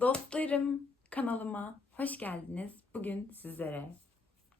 Dostlarım kanalıma hoş geldiniz. Bugün sizlere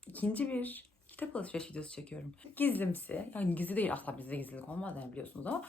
ikinci bir kitap alışveriş videosu çekiyorum. Gizlimsi, yani gizli değil asla bizde gizlilik olmaz yani biliyorsunuz ama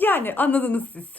yani anladınız siz.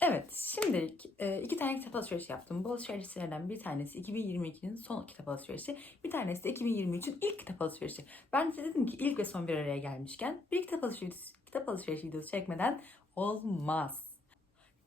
Evet, şimdilik e, iki tane kitap alışverişi yaptım. Bu alışverişlerden bir tanesi 2022'nin son kitap alışverişi. Bir tanesi de 2023'ün ilk kitap alışverişi. Ben size dedim ki ilk ve son bir araya gelmişken bir kitap alışverişi, kitap alışverişi videosu çekmeden olmaz.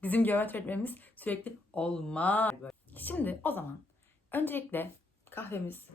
Bizim geometri öğretmenimiz sürekli olmaz. Şimdi o zaman öncelikle kahvemiz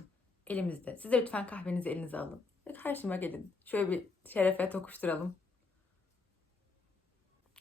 elimizde. Siz de lütfen kahvenizi elinize alın. Ve karşıma gelin. Şöyle bir şerefe tokuşturalım.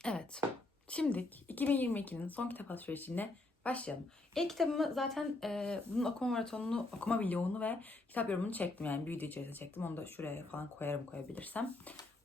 Evet. Şimdi 2022'nin son kitap alışverişine başlayalım. İlk kitabımı zaten e, bunun okuma maratonunu, okuma vlogunu ve kitap yorumunu çektim. Yani bir içerisinde çektim. Onu da şuraya falan koyarım koyabilirsem.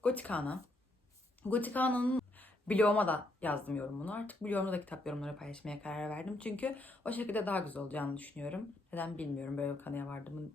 Gotikana. Gotikana'nın bloguma da yazdım yorumunu. Artık blogumda da kitap yorumları paylaşmaya karar verdim. Çünkü o şekilde daha güzel olacağını düşünüyorum. Neden bilmiyorum böyle bir kanıya vardım.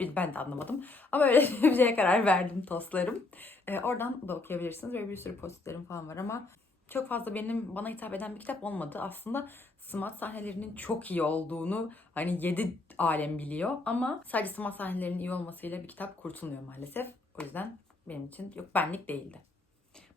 Ben de anlamadım. Ama öyle bir şeye karar verdim tostlarım. Ee, oradan da okuyabilirsiniz. Böyle bir sürü postitlerim falan var ama çok fazla benim bana hitap eden bir kitap olmadı. Aslında smart sahnelerinin çok iyi olduğunu hani yedi alem biliyor ama sadece smart sahnelerinin iyi olmasıyla bir kitap kurtulmuyor maalesef. O yüzden benim için yok benlik değildi.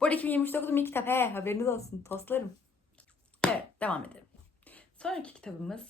Bu arada 2023'te okuduğum ilk kitap. He haberiniz olsun tostlarım. Evet devam edelim. Sonraki kitabımız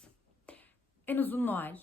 En Uzun Noel.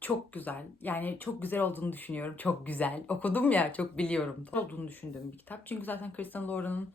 Çok güzel. Yani çok güzel olduğunu düşünüyorum. Çok güzel. Okudum ya çok biliyorum. Olduğunu düşündüğüm bir kitap. Çünkü zaten Kristen Lauren'ın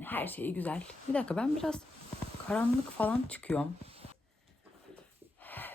her şeyi güzel. Bir dakika ben biraz karanlık falan çıkıyorum.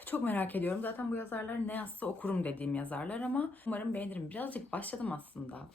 Çok merak ediyorum. Zaten bu yazarlar ne yazsa okurum dediğim yazarlar ama umarım beğenirim. Birazcık başladım aslında.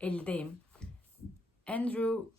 50'deyim. Andrew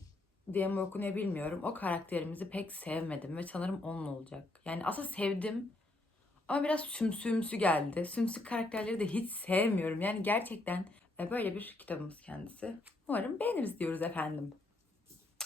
diye mi okunuyor bilmiyorum. O karakterimizi pek sevmedim ve sanırım onun olacak. Yani aslında sevdim ama biraz sümsümsü geldi. Sümsük karakterleri de hiç sevmiyorum. Yani gerçekten e, böyle bir kitabımız kendisi. Umarım beğeniriz diyoruz efendim.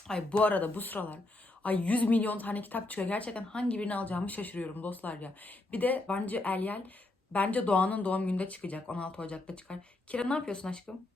Ay bu arada bu sıralar ay 100 milyon tane kitap çıkıyor. Gerçekten hangi birini alacağımı şaşırıyorum dostlar ya. Bir de bence Elyel bence Doğan'ın doğum gününde çıkacak. 16 Ocak'ta çıkar. Kira ne yapıyorsun aşkım?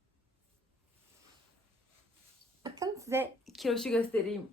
Bakın size kiloşu göstereyim.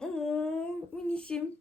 Oo, minişim.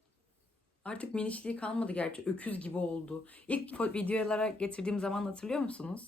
Artık minişliği kalmadı gerçi. Öküz gibi oldu. İlk videolara getirdiğim zaman hatırlıyor musunuz?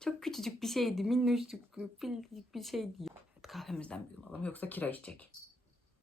Çok küçücük bir şeydi. Minnoşcuk, pilcik bir şeydi. Evet, kahvemizden bir alalım yoksa kira içecek.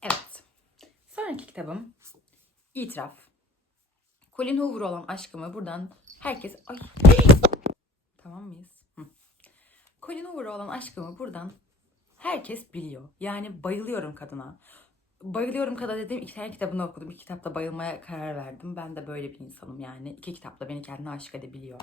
Evet. Sonraki kitabım İtiraf. Colin Hoover olan aşkımı buradan herkes... Ay. Tamam mıyız? Hı. Colin Hoover olan aşkımı buradan herkes biliyor. Yani bayılıyorum kadına. Bayılıyorum kadına dediğim iki tane kitabını okudum. İki kitapta bayılmaya karar verdim. Ben de böyle bir insanım yani. İki kitapla beni kendine aşık edebiliyor.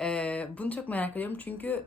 Ee, bunu çok merak ediyorum çünkü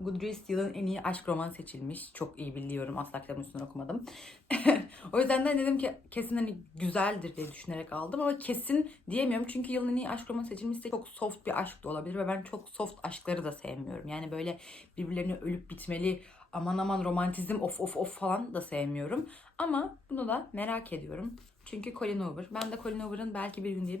Goodreads yılın en iyi aşk romanı seçilmiş. Çok iyi biliyorum. Asla kitabın üstünden okumadım. o yüzden de dedim ki kesin hani güzeldir diye düşünerek aldım ama kesin diyemiyorum. Çünkü yılın en iyi aşk romanı seçilmişse çok soft bir aşk da olabilir ve ben çok soft aşkları da sevmiyorum. Yani böyle birbirlerine ölüp bitmeli aman aman romantizm of of of falan da sevmiyorum. Ama bunu da merak ediyorum. Çünkü Colin Hoover. Ben de Colin Hoover'ın Belki Bir Gün diye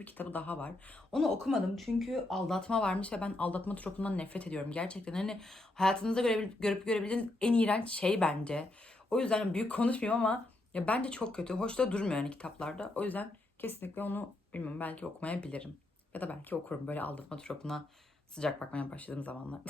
bir kitabı daha var. Onu okumadım çünkü aldatma varmış ve ben aldatma tropundan nefret ediyorum. Gerçekten hani hayatınızda görebil- görüp görebildiğiniz en iğrenç şey bence. O yüzden büyük konuşmayayım ama ya bence çok kötü. Hoş da durmuyor yani kitaplarda. O yüzden kesinlikle onu bilmiyorum belki okumayabilirim. Ya da belki okurum böyle aldatma tropuna sıcak bakmaya başladığım zamanlar.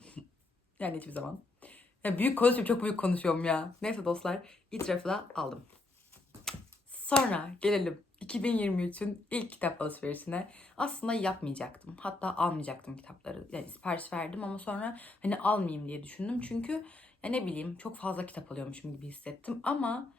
yani hiçbir zaman. Ya büyük konuşuyorum, çok büyük konuşuyorum ya. Neyse dostlar, itirafı da aldım. Sonra gelelim 2023'ün ilk kitap alışverişine. Aslında yapmayacaktım. Hatta almayacaktım kitapları. Yani sipariş verdim ama sonra hani almayayım diye düşündüm. Çünkü ya ne bileyim çok fazla kitap alıyormuşum gibi hissettim. Ama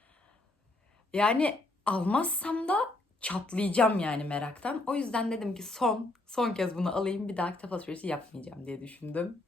yani almazsam da çatlayacağım yani meraktan. O yüzden dedim ki son, son kez bunu alayım. Bir daha kitap alışverişi yapmayacağım diye düşündüm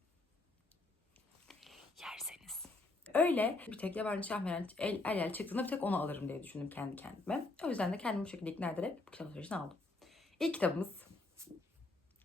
yerseniz. Öyle bir tek yabancı şahmeran el, el el çıktığında bir tek onu alırım diye düşündüm kendi kendime. O yüzden de kendimi bu şekilde ikna ederek bu kitap alışverişini aldım. İlk kitabımız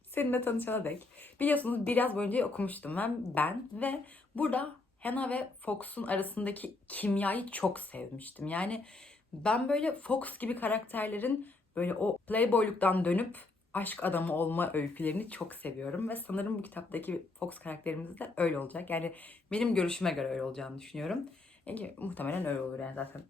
Seninle tanışana dek. Biliyorsunuz biraz boyunca okumuştum ben, ben ve burada Hannah ve Fox'un arasındaki kimyayı çok sevmiştim. Yani ben böyle Fox gibi karakterlerin böyle o playboyluktan dönüp aşk adamı olma öykülerini çok seviyorum ve sanırım bu kitaptaki Fox karakterimiz de öyle olacak. Yani benim görüşüme göre öyle olacağını düşünüyorum. Yani muhtemelen öyle olur yani zaten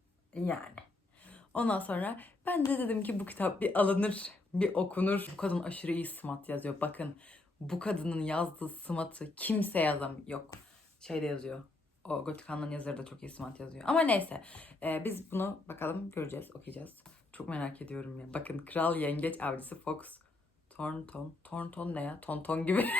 yani. Ondan sonra ben de dedim ki bu kitap bir alınır, bir okunur. Bu kadın aşırı iyi smart yazıyor. Bakın bu kadının yazdığı smatı kimse yazamıyor. Yok şeyde yazıyor. O Gotikan'ın yazarı da çok iyi smart yazıyor. Ama neyse. Ee, biz bunu bakalım göreceğiz, okuyacağız. Çok merak ediyorum ya. Bakın Kral Yengeç Avcısı Fox. Thornton. Thornton ne ya? Tonton gibi.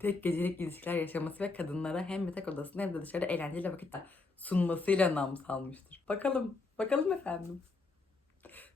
tek gecelik ilişkiler yaşaması ve kadınlara hem yatak odasında hem de dışarıda eğlenceli vakit sunmasıyla nam salmıştır. Bakalım. Bakalım efendim.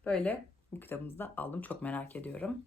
Böyle bu kitabımızı da aldım. Çok merak ediyorum.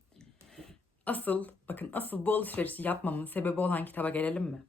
Asıl, bakın asıl bu alışverişi yapmamın sebebi olan kitaba gelelim mi?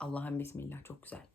Allah'ın bismillah çok güzel.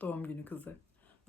Doğum günü kızı.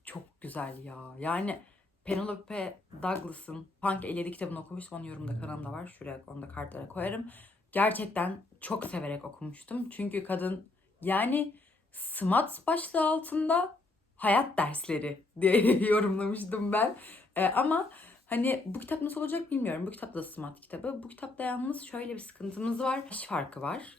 Çok güzel ya. Yani Penelope Douglas'ın Punk 57 kitabını okumuştum. Onun yorumda kanalımda var. Şuraya onu da kartlara koyarım. Gerçekten çok severek okumuştum. Çünkü kadın yani SMAT başlığı altında hayat dersleri diye yorumlamıştım ben. Ee, ama hani bu kitap nasıl olacak bilmiyorum. Bu kitap da SMAT kitabı. Bu kitapta yalnız şöyle bir sıkıntımız var. Yaş farkı var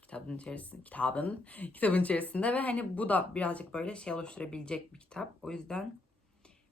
kitabın içerisinde. Kitabın, kitabın içerisinde ve hani bu da birazcık böyle şey oluşturabilecek bir kitap. O yüzden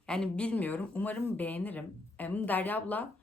yani bilmiyorum. Umarım beğenirim. Em, Derya abla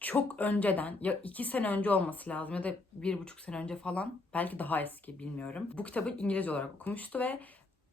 çok önceden ya iki sene önce olması lazım ya da bir buçuk sene önce falan belki daha eski bilmiyorum. Bu kitabı İngilizce olarak okumuştu ve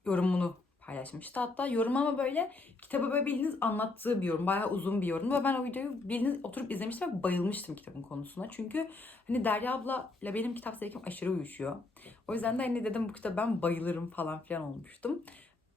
yorumunu paylaşmıştı. Hatta yorum ama böyle kitabı böyle bildiğiniz anlattığı bir yorum. Bayağı uzun bir yorum. Ve ben o videoyu bildiğiniz oturup izlemiştim ve bayılmıştım kitabın konusuna. Çünkü hani Derya abla ile benim kitap zevkim aşırı uyuşuyor. O yüzden de hani dedim bu kitaba ben bayılırım falan filan olmuştum.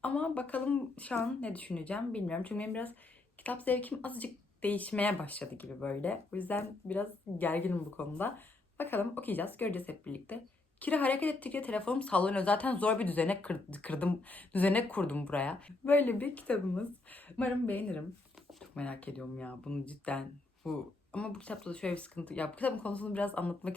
Ama bakalım şu an ne düşüneceğim bilmiyorum. Çünkü benim biraz kitap zevkim azıcık değişmeye başladı gibi böyle. O yüzden biraz gerginim bu konuda. Bakalım okuyacağız, göreceğiz hep birlikte. Kira hareket ettikçe telefonum sallanıyor. Zaten zor bir düzene kır- kırdım, düzene kurdum buraya. Böyle bir kitabımız. Umarım beğenirim. Çok merak ediyorum ya bunu cidden. Bu ama bu kitapta da şöyle bir sıkıntı. Ya bu kitabın konusunu biraz anlatmak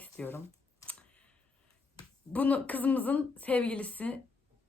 istiyorum. Bunu kızımızın sevgilisi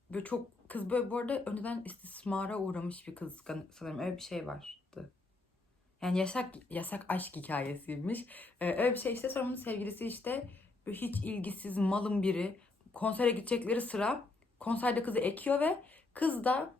böyle çok kız böyle bu arada önceden istismara uğramış bir kız sanırım öyle bir şey vardı. Yani yasak yasak aşk hikayesiymiş. Ee, öyle bir şey işte sonra onun sevgilisi işte hiç ilgisiz malın biri. Konsere gidecekleri sıra konserde kızı ekiyor ve kız da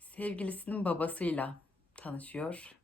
sevgilisinin babasıyla tanışıyor.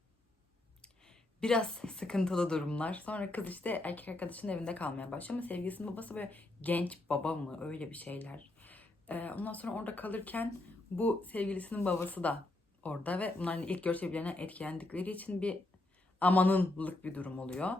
Biraz sıkıntılı durumlar. Sonra kız işte erkek arkadaşının evinde kalmaya başlıyor ama sevgilisinin babası böyle genç baba mı öyle bir şeyler. Ee, ondan sonra orada kalırken bu sevgilisinin babası da orada ve bunların ilk görüş birbirlerine etkilendikleri için bir amanınlık bir durum oluyor.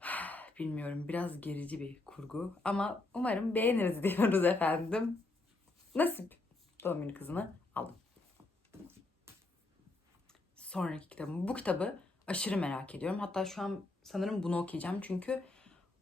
Bilmiyorum biraz gerici bir kurgu ama umarım beğeniriz diyoruz efendim. Nasip. Doğum günü kızını aldım. Sonraki kitabım. Bu kitabı aşırı merak ediyorum. Hatta şu an sanırım bunu okuyacağım çünkü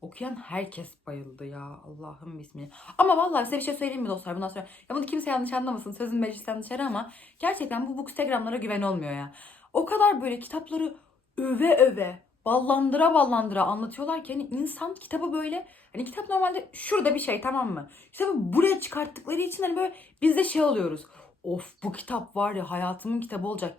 okuyan herkes bayıldı ya. Allah'ım bismillah. Ama vallahi size bir şey söyleyeyim mi dostlar bundan sonra? Ya bunu kimse yanlış anlamasın. Sözün meclisten dışarı ama gerçekten bu bookstagramlara güven olmuyor ya. O kadar böyle kitapları öve öve ballandıra ballandıra anlatıyorlar ki hani insan kitabı böyle hani kitap normalde şurada bir şey tamam mı? Kitabı buraya çıkarttıkları için hani böyle biz de şey oluyoruz. Of bu kitap var ya hayatımın kitabı olacak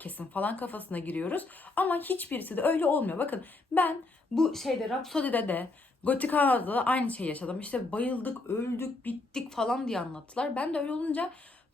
kesin falan kafasına giriyoruz. Ama hiçbirisi de öyle olmuyor. Bakın ben bu şeyde Rhapsody'de de Gotikana'da da aynı şeyi yaşadım. İşte bayıldık, öldük, bittik falan diye anlattılar. Ben de öyle olunca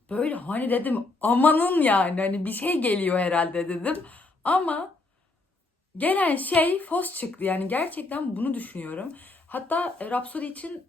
böyle hani dedim amanın yani hani bir şey geliyor herhalde dedim. Ama gelen şey fos çıktı. Yani gerçekten bunu düşünüyorum. Hatta e, Rhapsody için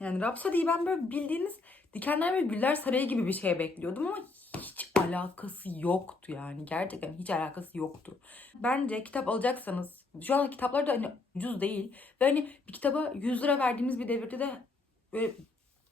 yani Rhapsody'yi ben böyle bildiğiniz Dikenler ve Güller Sarayı gibi bir şey bekliyordum ama hiç alakası yoktu yani. Gerçekten hiç alakası yoktu. Bence kitap alacaksanız şu an kitaplar da hani ucuz değil. Ve hani bir kitaba 100 lira verdiğimiz bir devirde de böyle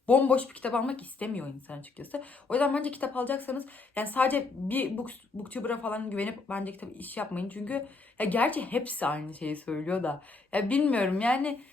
bomboş bir kitap almak istemiyor insan açıkçası. O yüzden bence kitap alacaksanız yani sadece bir book, booktuber'a falan güvenip bence kitap iş yapmayın. Çünkü ya gerçi hepsi aynı şeyi söylüyor da. Ya bilmiyorum yani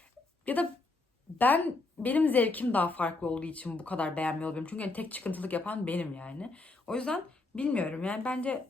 ya da ben benim zevkim daha farklı olduğu için bu kadar beğenmiyor olabilirim. Çünkü hani tek çıkıntılık yapan benim yani. O yüzden bilmiyorum yani bence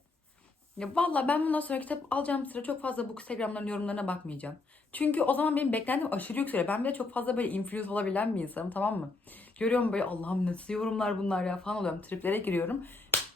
ya valla ben bundan sonra kitap alacağım sıra çok fazla bu Instagram'ların yorumlarına bakmayacağım. Çünkü o zaman benim beklentim aşırı yükseliyor. Ben bir de çok fazla böyle influence olabilen bir insanım tamam mı? Görüyorum böyle Allah'ım nasıl yorumlar bunlar ya falan oluyorum. Triplere giriyorum.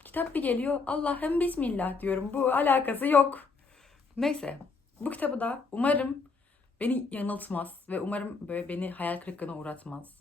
Kitap bir geliyor. Allah'ım bismillah diyorum. Bu alakası yok. Neyse. Bu kitabı da umarım beni yanıltmaz ve umarım böyle beni hayal kırıklığına uğratmaz.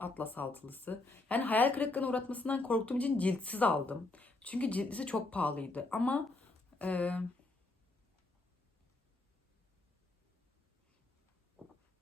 Atlas altılısı. Yani hayal kırıklığına uğratmasından korktuğum için ciltsiz aldım. Çünkü ciltlisi çok pahalıydı. Ama e,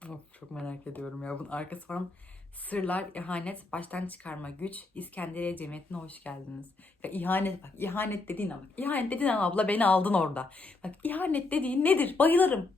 Of, çok merak ediyorum ya. Bunun arkası falan Sırlar, ihanet, baştan çıkarma, güç, İskenderiye Cemiyeti'ne hoş geldiniz. Ya ihanet bak, ihanet dediğin ama. İhanet dediğin an abla beni aldın orada. Bak ihanet dediğin nedir? Bayılırım.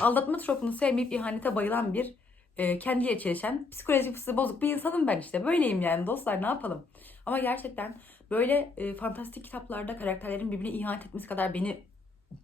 Aldatma tropunu sevmeyip ihanete bayılan bir e, kendiyle çelişen, psikolojik yapısı bozuk bir insanım ben işte. Böyleyim yani dostlar ne yapalım. Ama gerçekten böyle e, fantastik kitaplarda karakterlerin birbirine ihanet etmesi kadar beni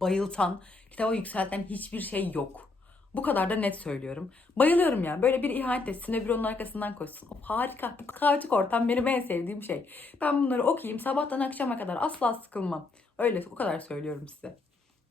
bayıltan, kitaba yükselten hiçbir şey yok. Bu kadar da net söylüyorum. Bayılıyorum ya. Böyle bir ihanet etsin öbürü onun arkasından koşsun. Of, harika. Bu kaotik ortam benim en sevdiğim şey. Ben bunları okuyayım sabahtan akşama kadar asla sıkılmam. Öyle o kadar söylüyorum size.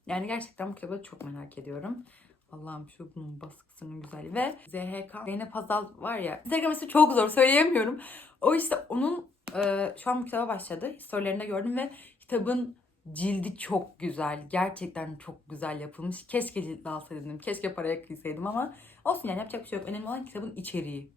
Yani gerçekten bu kitabı çok merak ediyorum. Allah'ım şu bunun baskısının güzelliği. Ve ZHK Zeynep Hazal var ya. Instagram ismi çok zor söyleyemiyorum. O işte onun e, şu an bu kitaba başladı. Storylerinde gördüm ve kitabın cildi çok güzel. Gerçekten çok güzel yapılmış. Keşke cildi alsaydım. Keşke paraya kıysaydım ama olsun yani yapacak bir şey yok. Önemli olan kitabın içeriği.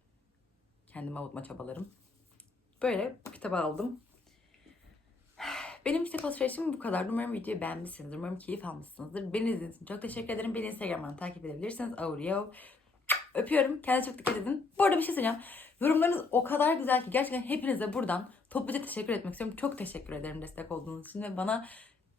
Kendime avutma çabalarım. Böyle kitabı aldım. Benim kitap alışverişim bu kadar. Umarım videoyu beğenmişsinizdir. Umarım keyif almışsınızdır. Beni izlediğiniz için çok teşekkür ederim. Beni Instagram'dan takip edebilirsiniz. Aureo. Öpüyorum. Kendinize çok dikkat edin. Bu arada bir şey söyleyeceğim. Yorumlarınız o kadar güzel ki gerçekten hepinize buradan topluca teşekkür etmek istiyorum. Çok teşekkür ederim destek olduğunuz için ve bana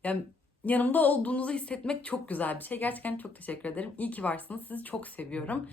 yani yanımda olduğunuzu hissetmek çok güzel bir şey. Gerçekten çok teşekkür ederim. İyi ki varsınız. Sizi çok seviyorum.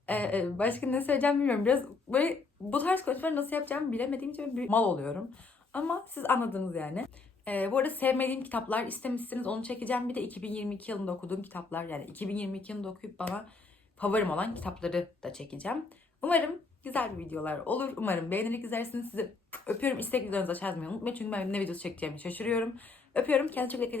Ee, başka ne söyleyeceğim bilmiyorum. Biraz böyle bu tarz konuşmaları nasıl yapacağımı bilemediğim için bir mal oluyorum. Ama siz anladınız yani. Ee, bu arada sevmediğim kitaplar istemişsiniz onu çekeceğim. Bir de 2022 yılında okuduğum kitaplar yani 2022 yılında okuyup bana favorim olan kitapları da çekeceğim. Umarım güzel bir videolar olur. Umarım beğenerek izlersiniz. Sizi öpüyorum. İstek videolarınızı açmayı unutmayın. Çünkü ben ne videosu çekeceğimi şaşırıyorum. Öpüyorum. Kendinize çok dikkat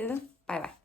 edin. Bay bay.